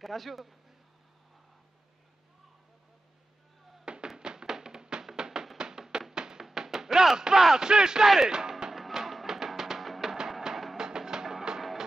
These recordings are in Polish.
Kaziu? Raz, dwa, trzy, cztery!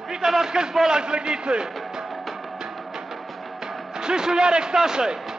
Witam was Hezbollah z Legnicy! Krzysiu Jarek Staszek!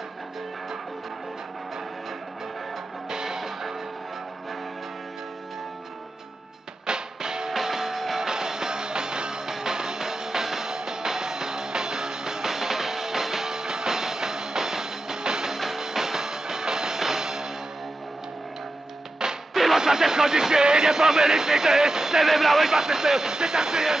Ty możesz wchodzić i nie pomylić nigdy! Ty wybrałeś własny styl! Ty tak żyjesz!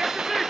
Jak ty żyjesz?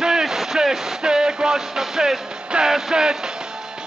Żyć, żyć, ty głośno żyć, chcę żyć,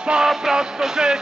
po prostu żyć.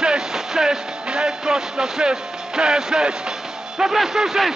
Żyć, żyć, nie głośno żyć, chcę żyć, po prostu żyć.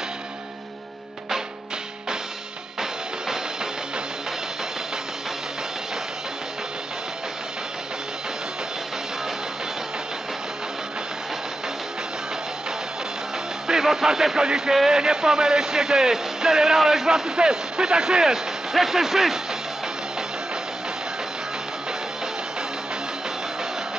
Ty w otwarte wchodzisz i nie pomylisz nigdy. Zebrałeś własny styl, ty tak żyjesz, jak chcesz żyć.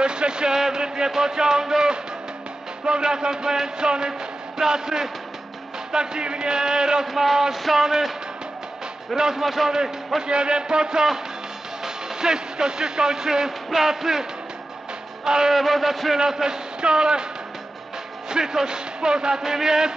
Kołyszę się w rytmie pociągu. Powracam zmęczony z pracy. Tak dziwnie rozmarzony. Rozmarzony, choć nie wiem po co. Wszystko się kończy w pracy. Albo zaczyna coś w szkole. Czy coś poza tym jest?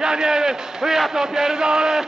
Ja nie wiem, ja to pierdolę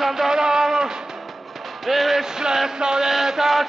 Powracam do domu i myślę sobie tak,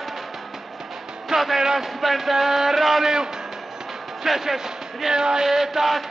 co teraz będę robił? Przecież nie ma jej tak.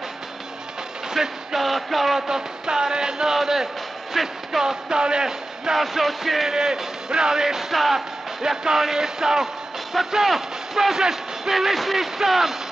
Wszystko koło to stare nudy, wszystko sobie narzucili. Robisz tak, jak oni są. To co? Możesz wymyślić sam!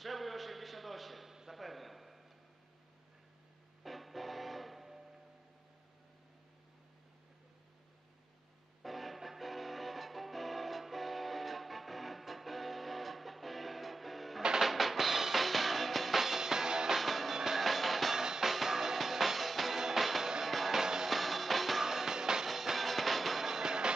Trzebują się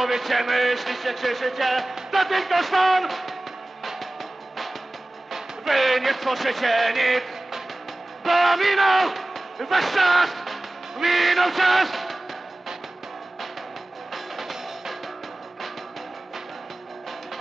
Mówicie, myślicie, krzyczycie, to tylko szwan! Wy nie tworzycie nic, bo minął wasz czas, minął czas!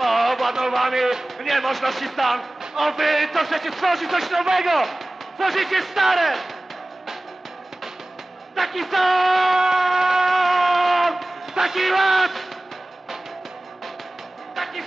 Owładnął wami niemożności stan, o wy to chcecie stworzyć coś nowego, tworzycie stare! Taki sam! Taki ład!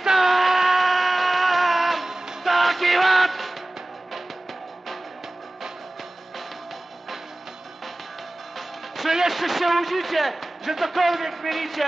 Sam! Taki ład! Czy jeszcze się łudzicie, że cokolwiek zmienicie?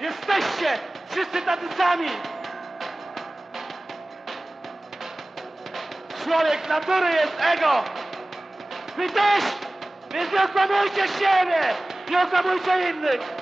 Jesteście wszyscy tacy sami! Człowiek natury jest ego! Wy też! Więc nie okłamujcie siebie! Nie okłamujcie innych!